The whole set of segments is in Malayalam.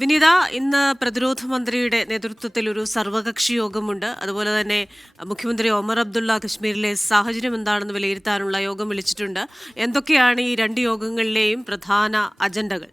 വിനീത ഇന്ന് പ്രതിരോധ മന്ത്രിയുടെ നേതൃത്വത്തിൽ ഒരു സർവകക്ഷി യോഗമുണ്ട്. അതുപോലെ തന്നെ മുഖ്യമന്ത്രി ഒമർ അബ്ദുള്ള കശ്മീരിലെ സാഹചര്യം എന്താണെന്ന് വിലയിരുത്താനുള്ള യോഗം വിളിച്ചിട്ടുണ്ട്. എന്തൊക്കെയാണ് ഈ രണ്ട് യോഗങ്ങളിലെയും പ്രധാന അജണ്ടകൾ?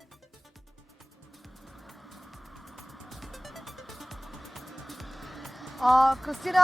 ക്രിസ്റ്റിന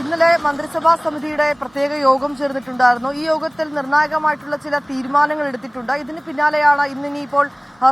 ഇന്നലെ മന്ത്രിസഭാ സമിതിയുടെ പ്രത്യേക യോഗം ചേർന്നിട്ടുണ്ടായിരുന്നു. ഈ യോഗത്തിൽ നിർണായകമായിട്ടുള്ള ചില തീരുമാനങ്ങൾ എടുത്തിട്ടുണ്ട്. ഇതിന് പിന്നാലെയാണ് ഇന്ന്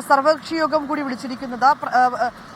സർവകക്ഷി യോഗം കൂടി വിളിച്ചിരിക്കുന്നത്.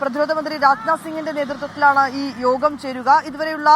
പ്രതിരോധ മന്ത്രി രാജ്നാഥ് സിംഗിന്റെ നേതൃത്വത്തിലാണ് ഈ യോഗം ചേരുക. ഇതുവരെയുള്ള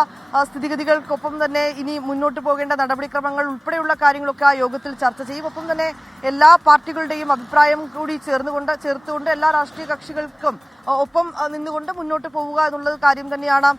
സ്ഥിതിഗതികൾക്കൊപ്പം തന്നെ ഇനി മുന്നോട്ട് പോകേണ്ട നടപടിക്രമങ്ങൾ ഉൾപ്പെടെയുള്ള കാര്യങ്ങളൊക്കെ ആ യോഗത്തിൽ ചർച്ച ചെയ്യും. ഒപ്പം തന്നെ എല്ലാ പാർട്ടികളുടെയും അഭിപ്രായം കൂടി ചേർന്നുകൊണ്ട് ചേർത്തുകൊണ്ട് എല്ലാ രാഷ്ട്രീയ കക്ഷികൾക്കും ഒപ്പം നിന്നുകൊണ്ട് മുന്നോട്ട് പോവുക എന്നുള്ളത് കാര്യം തന്നെയാണ്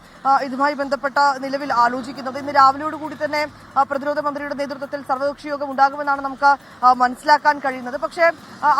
ഇതുമായി ബന്ധപ്പെട്ട നിലവിൽ ആലോചിക്കുന്നത്. ഇന്ന് രാവിലെയോട് കൂടി തന്നെ പ്രതിരോധ മന്ത്രിയുടെ നേതൃത്വത്തിൽ സർവകക്ഷി യോഗം ഉണ്ടാകുമെന്നാണ് നമുക്ക് മനസ്സിലാക്കാൻ കഴിയുന്നത്. പക്ഷേ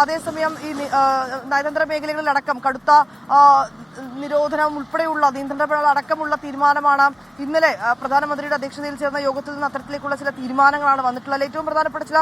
അതേസമയം ഈ നയതന്ത്ര മേഖലകളിലടക്കം കടുത്ത നിരോധനം ഉൾപ്പെടെയുള്ള നിയന്ത്രണങ്ങൾ അടക്കമുള്ള തീരുമാനമാണ് ഇന്നലെ പ്രധാനമന്ത്രിയുടെ അധ്യക്ഷതയിൽ ചേർന്ന യോഗത്തിൽ നിന്ന് അത്തരത്തിലേക്കുള്ള ചില തീരുമാനങ്ങളാണ് വന്നിട്ടുള്ളത്. ഏറ്റവും പ്രധാനപ്പെട്ട ചില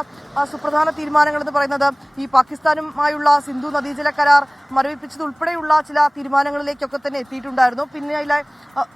സുപ്രധാന തീരുമാനങ്ങൾ എന്ന് പറയുന്നത് ഈ പാകിസ്ഥാനുമായുള്ള സിന്ധു നദീജല കരാർ മരവിപ്പിച്ചതുൾപ്പെടെയുള്ള ചില തീരുമാനങ്ങളിലേക്കൊക്കെ തന്നെ എത്തിയിട്ടുണ്ടായിരുന്നു. പിന്നെ ഏഹ്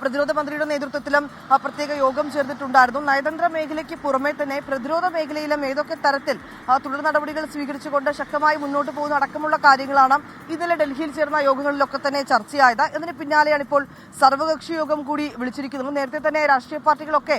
പ്രതിരോധ മന്ത്രിയുടെ നേതൃത്വത്തിലും പ്രത്യേക യോഗം ചേർന്നിട്ടുണ്ടായിരുന്നു. നയതന്ത്ര മേഖലയ്ക്ക് പുറമെ തന്നെ പ്രതിരോധ മേഖലയിലും ഏതൊക്കെ തരത്തിൽ തുടർ നടപടികൾ സ്വീകരിച്ചുകൊണ്ട് ശക്തമായി മുന്നോട്ട് പോകുന്ന അടക്കമുള്ള കാര്യങ്ങളാണ് ഇന്നലെ ഡൽഹിയിൽ ചേർന്ന യോഗങ്ങളിലൊക്കെ തന്നെ ചർച്ചയായത്. ഇതിന് പിന്നാലെയാണ് ഇപ്പോൾ സർവകക്ഷി യോഗം കൂടി വിളിച്ചിരിക്കുന്നത്. നേരത്തെ തന്നെ രാഷ്ട്രീയ പാർട്ടികളൊക്കെ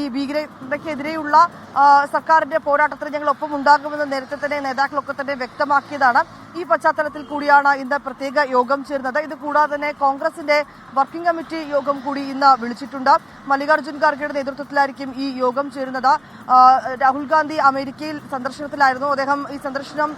ഈ ഭീകരതയ്ക്കെതിരെയുള്ള സർക്കാരിന്റെ പോരാട്ടത്തിന് ഞങ്ങൾ ഒപ്പം ഉണ്ടാകുമെന്ന് നേരത്തെ തന്നെ നേതാക്കളൊക്കെ തന്നെ വ്യക്തമാക്കിയതാണ്. ഈ പശ്ചാത്തലത്തിൽ കൂടിയാണ് ഇന്ന് പ്രത്യേക യോഗം ചേർന്നത് ഇത് കൂടാതെ തന്നെ കോൺഗ്രസിന്റെ വർക്കിംഗ് കമ്മിറ്റി യോഗം കൂടി ഇന്ന് വിളിച്ചിട്ടുണ്ട്. മല്ലികാർജുൻ ഖാർഗെയുടെ നേതൃത്വത്തിലായിരിക്കും ഈ യോഗം ചേരുന്നത്. രാഹുൽ ഗാന്ധി അമേരിക്കയിൽ സന്ദർശനത്തിലായിരുന്നു. അദ്ദേഹം ഈ സന്ദർശനം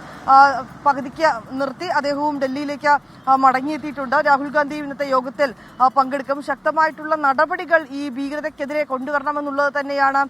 പകുതിക്ക് നിർത്തി അദ്ദേഹവും ഡൽഹിയിലേക്ക് മടങ്ങിയെത്തിയിട്ടുണ്ട്. രാഹുൽ ഗാന്ധി ഇന്നത്തെ യോഗത്തിൽ പങ്കെടുക്കും. ശക്തമായിട്ടുള്ള നടപടികൾ ഈ ഭീകരതയ്ക്കെതിരെ കൊണ്ടുവരണമെന്നുള്ളത് തന്നെയാണ്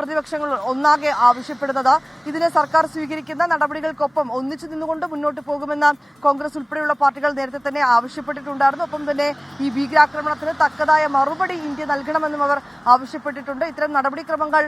പ്രതിപക്ഷങ്ങൾ ഒന്നാകെ ആവശ്യപ്പെടുന്നത്. ഇതിന് സർക്കാർ സ്വീകരിക്കുന്ന നടപടികൾക്കൊപ്പം ഒന്നിച്ചു നിന്നുകൊണ്ട് മുന്നോട്ട് പോകുമെന്ന് കോൺഗ്രസ് ഉൾപ്പെടെയുള്ള പാർട്ടികൾ നേരത്തെ തന്നെ ആവശ്യപ്പെട്ടിട്ടുണ്ടായിരുന്നു. ഒപ്പം തന്നെ ഈ ഭീകരാക്രമണത്തിന് തക്കതായ മറുപടി ഇന്ത്യ നൽകണമെന്നും അവർ ആവശ്യപ്പെട്ടിട്ടുണ്ട്. ഇത്തരം നടപടിക്രമങ്ങൾ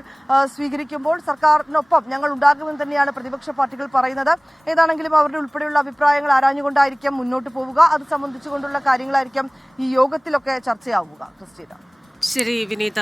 സ്വീകരിക്കുമ്പോൾ സർക്കാരിനൊപ്പം ഞങ്ങൾ ഉണ്ടാകുമെന്ന് തന്നെയാണ് പ്രതിപക്ഷ പാർട്ടികൾ പറയുന്നത്. ഏതാണെങ്കിലും അവരുടെ ഉൾപ്പെടെയുള്ള അഭിപ്രായങ്ങൾ ആരാഞ്ഞുകൊണ്ടായിരിക്കും മുന്നോട്ട് പോവുക. അത് സംബന്ധിച്ചുകൊണ്ടുള്ള കാര്യങ്ങളായിരിക്കും ഈ യോഗത്തിലൊക്കെ ചർച്ചയാവുക. ക്രിസ്റ്റീന ശരി വിനീത.